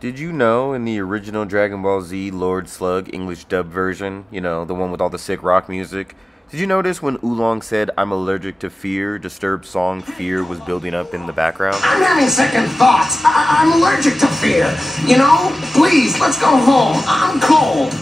Did you know in the original Dragon Ball Z Lord Slug English dub version, you know, the one with all the sick rock music, did you notice when Oolong said, I'm allergic to fear, Disturbed song Fear was building up in the background? I'm having second thoughts. I- I'm allergic to fear. You know? Please, let's go home. I'm cold.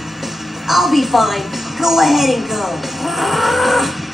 I'll be fine. Go ahead and go. Ah!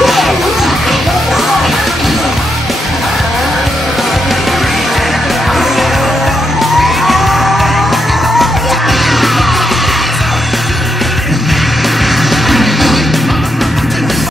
Yeah.